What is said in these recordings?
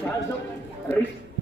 Charles Richter.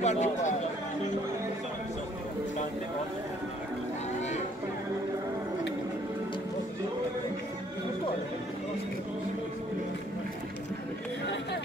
Thank you.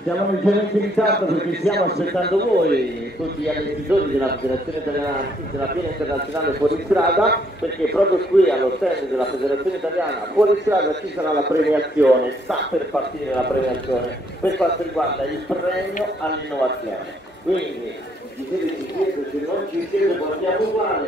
Siamo leggermente in ritardo perché stiamo aspettando voi, tutti gli allenatori della Federazione Italiana della Piena Internazionale Fuoristrada, perché proprio qui allo stand della Federazione Italiana Fuoristrada ci sarà la premiazione, sta per partire la premiazione per quanto riguarda il premio all'innovazione. Quindi se non ci siete guardiamo uguale